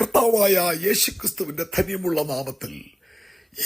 കർത്താവായ യേശുക്രിസ്തുവിന്റെ ധന്യമുള്ള നാമത്തിൽ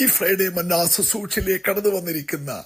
ഈ ഫ്രൈഡേ മന്ന ശുശ്രൂഷയിലേക്ക് കടന്നു വന്നിരിക്കുന്ന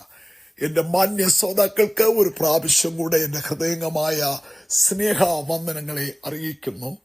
എന്റെ മാന്യ ശ്രോതാക്കൾക്ക് ഒരു പ്രാവശ്യം കൂടെ എന്റെ ഹൃദയംഗമായ സ്നേഹ വന്ദനങ്ങളെ അറിയിക്കുന്നു.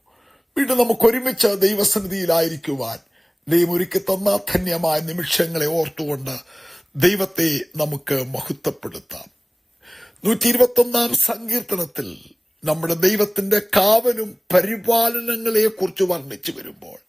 വീണ്ടും നമുക്ക് ഒരുമിച്ച് ദൈവസന്നിധിയിലായിരിക്കുവാൻ ദൈവം ഒരുക്കി തന്ന ധന്യമായ നിമിഷങ്ങളെ ഓർത്തുകൊണ്ട് ദൈവത്തെ നമുക്ക് മഹത്വപ്പെടുത്താം. നൂറ്റി ഇരുപത്തൊന്നാം സങ്കീർത്തനത്തിൽ നമ്മുടെ ദൈവത്തിന്റെ കാവനും പരിപാലനങ്ങളെ കുറിച്ച് വർണിച്ചു വരുമ്പോൾ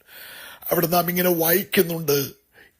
അവിടെ നാം ഇങ്ങനെ വായിക്കുന്നുണ്ട്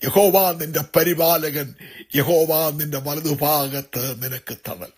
യഹോവ നിന്റെ പരിപാലകൻ യഹോവ നിന്റെ വലതുഭാഗത്ത് നിനക്ക് തണൽ.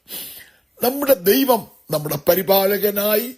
നമ്മുടെ ദൈവം നമ്മുടെ പരിപാലകനായി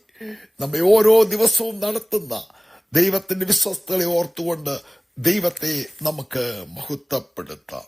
നമ്മെ ഓരോ ദിവസവും നടത്തുന്ന ദൈവത്തിന്റെ വിശ്വസ്തകളെ ഓർത്തുകൊണ്ട് ദൈവത്തെ നമുക്ക് മഹത്വപ്പെടുത്താം.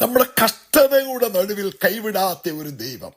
നമ്മുടെ കഷ്ടതയുടെ നടുവിൽ കൈവിടാത്ത ഒരു ദൈവം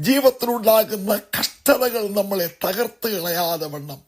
ജീവിതത്തിലുണ്ടാകുന്ന കഷ്ടതകൾ നമ്മളെ തകർത്ത് കളയാതെ വണ്ണം.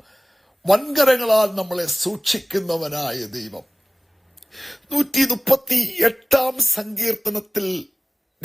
വൻകരങ്ങളാൽ നമ്മളെ സൂക്ഷിക്കുന്നവനായ ദൈവം. നൂറ്റി മുപ്പത്തി എട്ടാം സങ്കീർത്തനത്തിൽ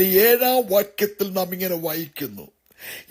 ഏഴാം വാക്യത്തിൽ നാം ഇങ്ങനെ വായിക്കുന്നു.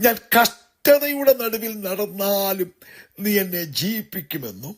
ഞാൻ കഷ്ടതയുടെ നടുവിൽ നടന്നാലും നീ എന്നെ ജീവിപ്പിക്കുമെന്നും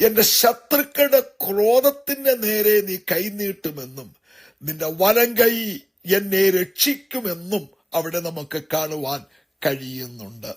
എന്റെ ശത്രുക്കളുടെ ക്രോധത്തിന്റെ നേരെ നീ കൈനീട്ടുമെന്നും നിന്റെ വലം കൈ എന്നെ രക്ഷിക്കുമെന്നും അവിടെ നമുക്ക് കാണുവാൻ കഴിയുന്നുണ്ട്.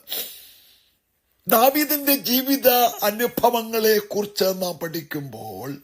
ദാവീദിന്റെ ജീവിത അനുഭവങ്ങളെ കുറിച്ച് നാം പഠിക്കുമ്പോൾ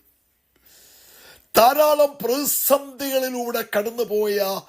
ധാരാളം പ്രതിസന്ധികളിലൂടെ കടന്നുപോയ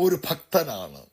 ഒരു ഭക്തനാണ്.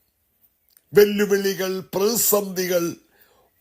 വെല്ലുവിളികൾ പ്രതിസന്ധികൾ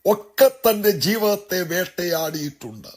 ഒക്കെ തന്റെ ജീവിതത്തെ വേട്ടയാടിയിട്ടുണ്ട്.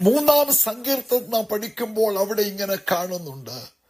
മൂന്നാം സങ്കീർത്തം നാം പഠിക്കുമ്പോൾ അവിടെ ഇങ്ങനെ കാണുന്നുണ്ട്.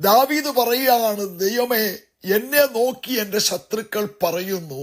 ദാവീദ് പറയുകയാണ് ദൈവമേ എന്നെ നോക്കി എന്റെ ശത്രുക്കൾ പറയുന്നു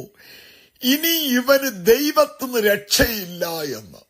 ഇനി ഇവന് ദൈവത്തിന് രക്ഷയില്ല എന്ന്.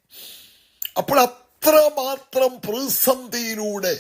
അപ്പോൾ അത്രമാത്രം പ്രതിസന്ധിയിലൂടെ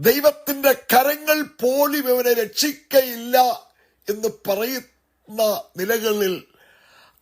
ദൈവത്തിന്റെ കരങ്ങൾ പോലും ഇവനെ രക്ഷിക്കയില്ല എന്ന് പറയുന്ന നിലകളിൽ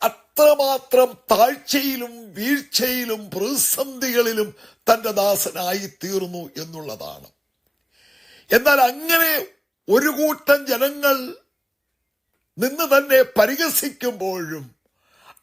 അത്രമാത്രം താഴ്ചയിലും വീഴ്ചയിലും പ്രതിസന്ധികളിലും തന്റെ ദാസനായി തീർന്നു എന്നുള്ളതാണ്. എന്നാൽ അങ്ങനെ ഒരു കൂട്ടം ജനങ്ങൾ നിന്ന് തന്നെ പരിഹസിക്കുമ്പോഴും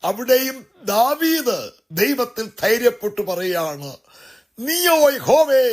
അവിടെയും ദാവീദ് ദൈവത്തിൽ ധൈര്യപ്പെട്ടു പറയാണ് നീയോ ഹോവേ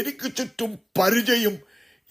എനിക്ക് ചുറ്റും പരിചയം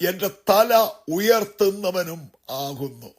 എന്റെ തല ഉയർത്തുന്നവനും ആകുന്നു.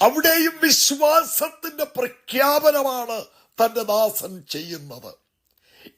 അവിടെയും വിശ്വാസത്തിന്റെ പ്രഖ്യാപനമാണ് തന്റെ ദാസൻ ചെയ്യുന്നത്.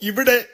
ഇവിടെ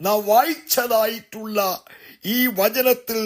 നാം വായിച്ചതായിട്ടുള്ള ഈ വചനത്തിൽ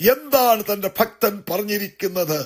എന്താണ് തന്റെ ഭക്തൻ പറഞ്ഞിരിക്കുന്നത്?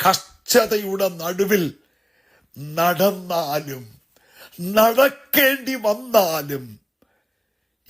കഷ്ടതയുടെ നടുവിൽ നടന്നാലും നടക്കേണ്ടി വന്നാലും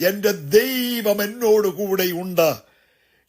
എന്റെ ദൈവം എന്നോട് കൂടെയുണ്ട്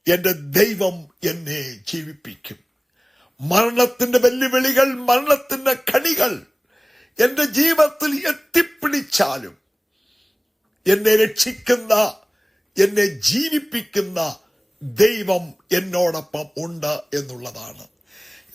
എന്റെ ദൈവം എന്നെ ജീവിപ്പിക്കും. മരണത്തിന്റെ വെല്ലുവിളികൾ മരണത്തിന്റെ കണികൾ എന്റെ ജീവിതത്തിൽ എത്തിപ്പിടിച്ചാലും എന്നെ രക്ഷിക്കുന്ന എന്നെ ജീവിപ്പിക്കുന്ന ദൈവം എന്നോടൊപ്പം ഉണ്ട് എന്നുള്ളതാണ്.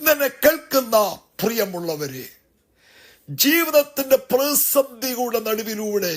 ഇന്നെ കേൾക്കുന്ന പ്രിയമുള്ളവരെ ജീവിതത്തിന്റെ പ്രതിസന്ധികളുടെ നടുവിലൂടെ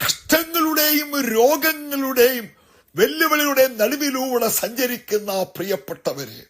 കഷ്ടങ്ങളുടെയും രോഗങ്ങളുടെയും വെല്ലുവിളിയുടെയും നടുവിലൂടെ സഞ്ചരിക്കുന്ന പ്രിയപ്പെട്ടവരെ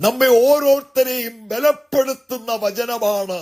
നമ്മെ ഓരോരുത്തരെയും ബലപ്പെടുത്തുന്ന വചനമാണ്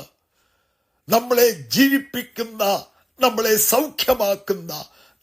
നമ്മളെ ജീവിപ്പിക്കുന്ന നമ്മളെ സൗഖ്യമാക്കുന്ന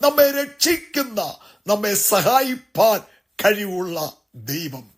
നമ്മെ രക്ഷിക്കുന്ന നമ്മെ സഹായിപ്പാൻ കഴിവുള്ള ദൈവം.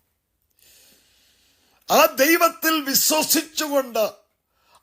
ആ ദൈവത്തിൽ വിശ്വസിച്ചുകൊണ്ട്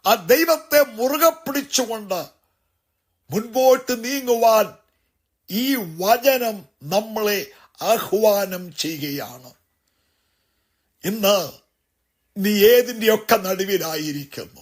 ആ ദൈവത്തെ മുറുകെ പിടിച്ചുകൊണ്ട് മുൻപോട്ട് നീങ്ങുവാൻ ഈ വചനം നമ്മളെ ആഹ്വാനം ചെയ്യുകയാണ്. ഇന്ന് നീ ഏതിന്റെയൊക്കെ നടുവിലായിരിക്കുന്നു?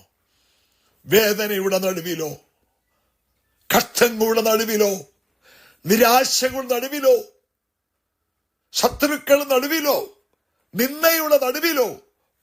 വേദനയുടെ നടുവിലോ കഷ്ടങ്ങളുടെ നടുവിലോ നിരാശകളുടെ നടുവിലോ ശത്രുക്കൾ നടുവിലോ നിന്നയുടെ നടുവിലോ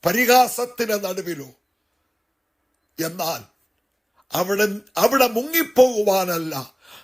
പരിഹാസത്തിന്റെ നടുവിലോ. എന്നാൽ അവിടെ അവിടെ മുങ്ങിപ്പോകുവാനല്ല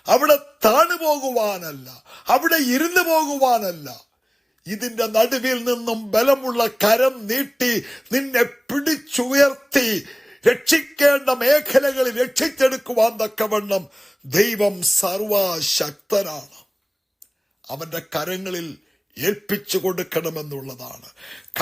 അവിടെ താണു പോകുവാനല്ല അവിടെ ഇരുന്നു പോകുവാനല്ല. ഇതിന്റെ നടുവിൽ നിന്നും ബലമുള്ള കരം നീട്ടി നിന്നെ പിടിച്ചുയർത്തി രക്ഷിക്കേണ്ട മേഖലകളിൽ രക്ഷിച്ചെടുക്കുവാൻ തക്കവണ്ണം ദൈവം സർവശക്തനാണ്. അവന്റെ കരങ്ങളിൽ ഏൽപ്പിച്ചു കൊടുക്കണമെന്നുള്ളതാണ്.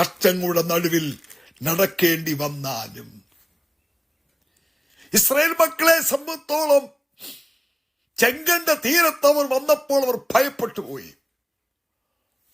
കഷ്ടങ്ങളുടെ നടുവിൽ നടക്കേണ്ടി വന്നാലും. ഇസ്രായേൽ മക്കളെ സംബന്ധിച്ചോളം ചെങ്കന്റെ തീരത്ത് അവർ വന്നപ്പോൾ അവർ ഭയപ്പെട്ടു പോയി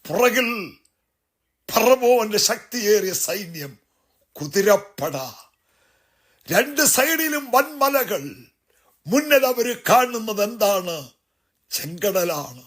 പുറകിൽ പറവോന്റെ ശക്തിയേറിയ സൈന്യം കുതിരപ്പട രണ്ട് സൈഡിലും വൻമലകൾ. മുന്നിൽ അവർ കാണുന്നത് എന്താണ്? ചെങ്കടലാണ്.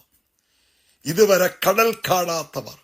ഇതുവരെ കടൽ കാണാത്തവർ.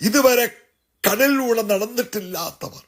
ഇതുവരെ കടലിലൂടെ നടന്നിട്ടില്ലാത്തവർ.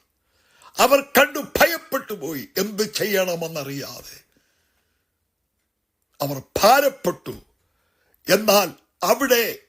അവർ കണ്ടു ഭയപ്പെട്ടു പോയി. എന്ത് ചെയ്യണമെന്നറിയാതെ. അവർ ഭാരപ്പെട്ടു. എന്നാൽ അവിടെ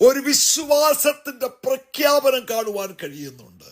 ഒരു വിശ്വാസത്തിന്റെ പ്രഖ്യാപനം കാണുവാൻ കഴിയുന്നുണ്ട്.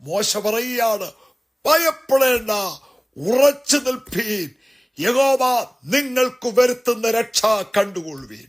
മോശ പറയുകയാണ് ഭയപ്പെടേണ്ട ഉറച്ചു നിൽപ്പീൻ. യഹോവ നിങ്ങൾക്ക് വരുത്തുന്ന രക്ഷ കണ്ടുകൊള്ളുവീൻ.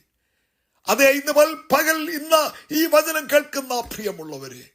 അതെ ഇന്ന് പകൽ ഇന്ന് ഈ വചനം കേൾക്കുന്ന പ്രിയമുള്ളവരെ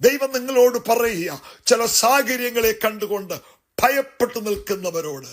ദൈവം നിങ്ങളോട് പറയുക ചില സാഹചര്യങ്ങളെ കണ്ടുകൊണ്ട് ഭയപ്പെട്ടു നിൽക്കുന്നവരോട്.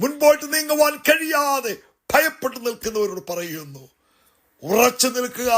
മുൻപോട്ട് നീങ്ങുവാൻ കഴിയാതെ ഭയപ്പെട്ടു നിൽക്കുന്നവരോട് പറയുന്നു ഉറച്ചു നിൽക്കുക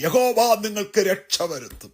യഹോവ നിങ്ങൾക്ക് രക്ഷ വരുത്തും.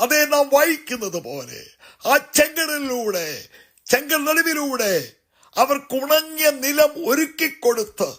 അതേ നാം വായിക്കുന്നത് പോലെ ആ ചെങ്കടലിലൂടെ ചെങ്കൽ നടുവിലൂടെ അവർക്ക് ഉണങ്ങിയ നിലം ഒരുക്കിക്കൊടുത്ത്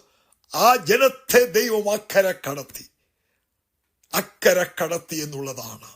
ആ ജനത്തെ ദൈവം അക്കരെ കടത്തി. അക്കര കടത്തി എന്നുള്ളതാണ്.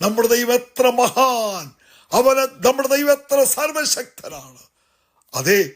നമ്മുടെ ദൈവം എത്ര മഹാൻ. അവന് നമ്മുടെ ദൈവം എത്ര സർവശക്തനാണ്. അതെ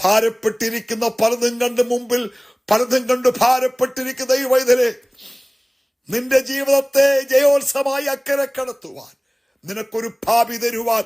ഭാരപ്പെട്ടിരിക്കുന്ന പലതും കണ്ട് മുമ്പിൽ പലതും കണ്ട് ഭാരപ്പെട്ടിരിക്കുന്ന വൈദ്യരെ നിന്റെ ജീവിതത്തെ ജയോത്സവമായി അക്കരെ കടത്തുവാൻ നിനക്കൊരു ഭാവി തരുവാൻ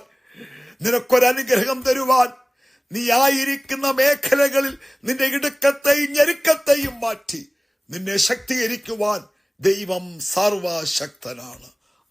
നിനക്കൊരു അനുഗ്രഹം തരുവാൻ നീ ആയിരിക്കുന്ന മേഖലകളിൽ നിന്റെ ഇടുക്കത്തെയും ഞെരുക്കത്തെയും മാറ്റി നിന്നെ ശക്തീകരിക്കുവാൻ ദൈവം സർവശക്തനാണ്.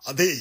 അതെ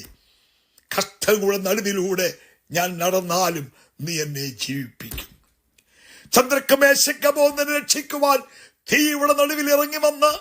കഷ്ടങ്ങളുടെ നടുവിലൂടെ ഞാൻ നടന്നാലും നീ എന്നെ ജീവിപ്പിക്കും. ചന്ദ്രക്കമേശക്കമോ പോകുന്നതിനെ രക്ഷിക്കുവാൻ തീയുടെ നടുവിൽ ഇറങ്ങി വന്ന്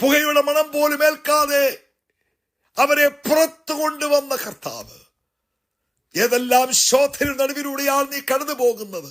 പുകയുടെ മണം പോലും ഏൽക്കാതെ അവരെ പുറത്തു കൊണ്ടുവന്ന കർത്താവ്. ഏതെല്ലാം ശോധന നടുവിലൂടെയാണ് നീ കടന്നു പോകുന്നത്?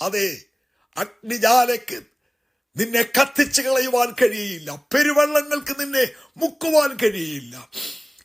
അതെ അഗ്നിജാലയ്ക്ക് നിന്നെ കത്തിച്ചു കളയുവാൻ കഴിയില്ല പെരുവെള്ളങ്ങൾക്ക് നിന്നെ മുക്കുവാൻ കഴിയില്ല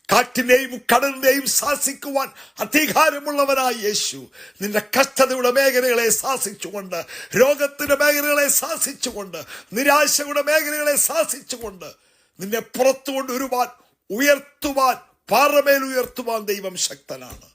കാറ്റിനെയും കടലിനെയും ശാസിക്കുവാൻ അധികാരമുള്ളവനായ യേശു നിന്റെ കഷ്ടതയുടെ മേഖലകളെ ശാസിച്ചുകൊണ്ട് രോഗത്തിന്റെ മേഖലകളെ ശാസിച്ചുകൊണ്ട് നിരാശയുടെ മേഖലകളെ ശാസിച്ചുകൊണ്ട് നിന്നെ പുറത്തുകൊണ്ട് കൊണ്ടുവരുവാൻ ഉയർത്തുവാൻ പാറമേൽ ഉയർത്തുവാൻ ദൈവം ശക്തനാണ്.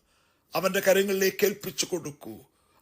അവന്റെ കരങ്ങളിലേക്ക് ഏൽപ്പിച്ചു കൊടുക്കൂ.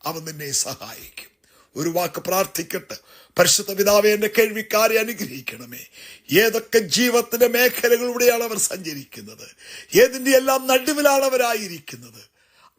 അവൻ നിന്നെ സഹായിക്കും. ഒരു വാക്ക് പ്രാർത്ഥിക്കട്ടെ. പരിശുദ്ധ പിതാവെ എന്റെ കേൾവിക്കാരെ അനുഗ്രഹിക്കണമേ. ഏതൊക്കെ ജീവത്തിന്റെ മേഖലകളിലൂടെയാണ് അവർ സഞ്ചരിക്കുന്നത്? ഏതിന്റെ എല്ലാം നടുവിലാണ് അവരായിരിക്കുന്നത്?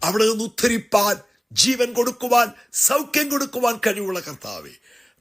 അവിടെ നിന്ന് ഉദ്ധരിപ്പാൻ ജീവൻ കൊടുക്കുവാൻ സൗഖ്യം കൊടുക്കുവാൻ കഴിവുള്ള കർത്താവേ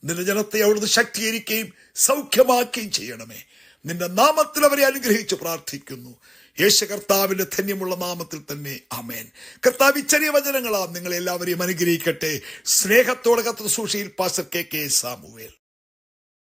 നിന്റെ ജനത്തെ അവിടുന്ന് ശക്തീകരിക്കുകയും സൗഖ്യമാക്കുകയും ചെയ്യണമേ. നിന്റെ നാമത്തിൽ അവരെ അനുഗ്രഹിച്ച് പ്രാർത്ഥിക്കുന്നു. യേശു കർത്താവിന്റെ ധന്യമുള്ള നാമത്തിൽ തന്നെ അമേൻ കർത്താവ് ചെറിയ വചനങ്ങളാ നിങ്ങളെല്ലാവരെയും അനുഗ്രഹിക്കട്ടെ. സ്നേഹത്തോടെ കത്ത് സൂക്ഷിയിൽ പാസർ കെ കെ സാമുവേൽ.